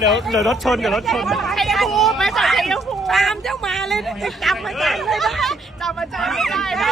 เดี๋ยวเดี๋ยวรถชนเดี๋ยวรถชนชัยภูมิมาจากชัยภูมิตามเจ้ามาเลยจะจำมาจำเลยนะจำมาจำไม่ได้นะ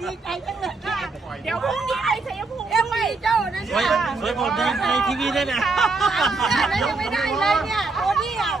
ดีใจจังเลยค่ะเดี๋ยวพรุ่งนี้ไปชัยภูมิด้วยเจ้านะเฮ้ยคะเฮ้ยผมในในทีวีได้ไหมแล้วยังไม่ได้เลยเนี่ยโอ้นี่อะ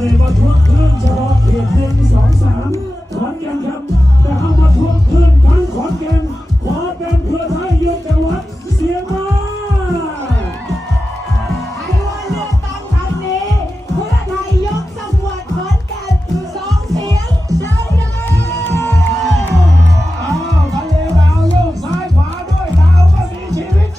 เอาเลยมาทวงคืนเฉพาะเขตหนึ่งสองสามขอนแก่นครับ แต่เอามาทวงคืนทั้งขอนแก่น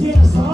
เ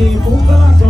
ดีบุคลากรทางก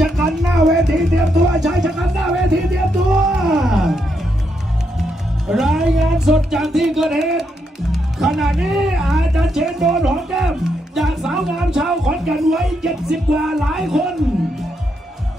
ชะกันหน้าเวทีเตรียมตัวชายชะกันหน้าเวทีเตรียมตัว รายงานสดจากที่เกิดเหตุขณะนี้อาจารย์เชนโดนหอมแก้มจากสาวงามชาวขอนแก่นไว้70กว่าหลายคน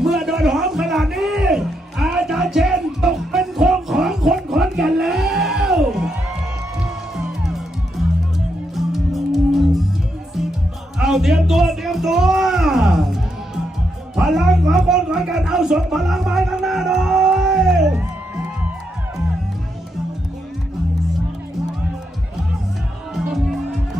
เมื่อโดนหอมขนาดนี้ อาจารย์เชนตกเป็นของของคนขอนแก่นแล้วเอาเตรียมตัวเตรียมตัว พลังของคนขอนแก่นเอาส่งพลังไปข้างหน้าหน่อย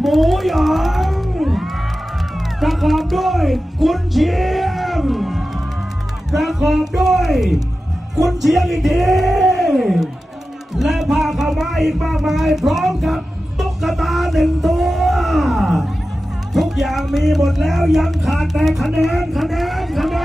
หมูหยองประกอบด้วยกุนเชียงประกอบด้วยกุนเชียงอีกทีและผ้าขาวม้าอีกมากมาย พร้อมกับตุ๊กตาหนึ่งตัว ทุกอย่างมีหมดแล้วยังขาดแต่คะแนนคะแนนคะแนน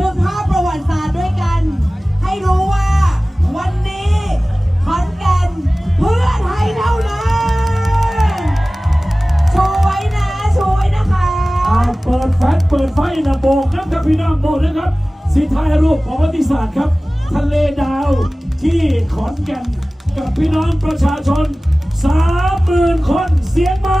มหมื่นคนเสียงมา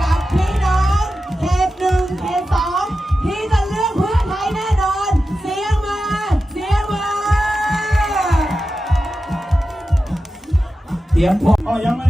กับพี่น้องเขตหนึ่งเขตสองที่จะเลือกเพื่อไทยแน่นอน เสียงมา เสียงมาเตรียมพร้อมอ๋อยังไม่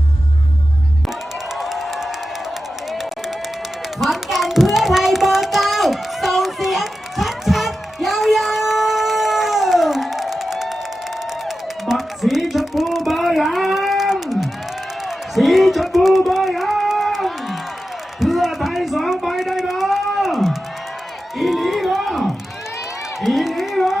อีหลีเหรอ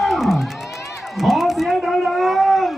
ขอเสียงดัง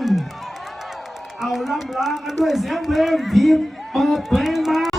ๆเอาล่ำลากันด้วยเสียงเพลงทีมเปิดเพลงมา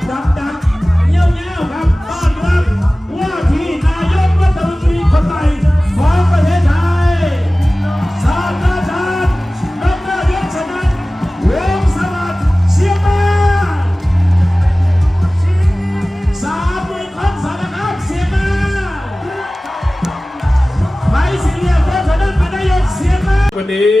วันนี้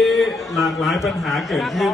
หลากหลายปัญหาเกิดขึ้น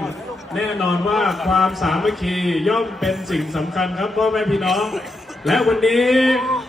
แน่นอนว่าความสามัคคีย่อมเป็นสิ่งสำคัญครับพ่อแม่พี่น้อง และวันนี้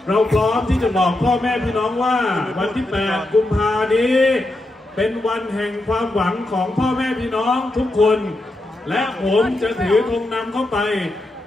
เราพร้อมที่จะบอกพ่อแม่พี่น้องว่า วันที่ 8 กุมภานี้ เป็นวันแห่งความหวังของพ่อแม่พี่น้องทุกคน และผมจะถือธงนำเข้าไป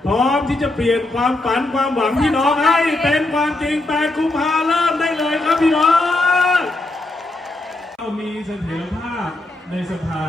พร้อมที่จะเปลี่ยนความฝันความหวังพี่น้องให้ เป็นความจริง 8 กุมภาเริ่มได้เลยครับพี่น้องเรามีเสถียรภาพ ในสภา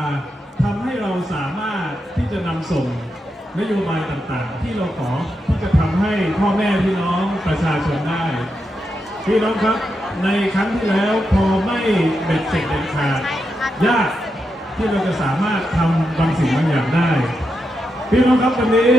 ทำให้เราสามารถที่จะนำส่งนโยบายต่างๆ ที่เราขอที่จะทำให้พ่อแม่พี่น้องประชาชนได้ พี่น้องครับในครั้งที่แล้วพอไม่เบ็ดเสร็จเด็ดขาดยากที่เราจะสามารถทำบางสิ่งบางอย่างได้ พี่น้องครับวันนี้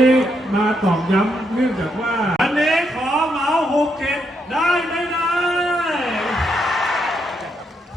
มาตอกย้ำเนื่องจากว่า อันนี้ขอเหมาหกเจ็ดได้ไม่ได้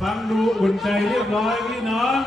ฟังดู อุ่นใจเรียบร้อยพี่น้อง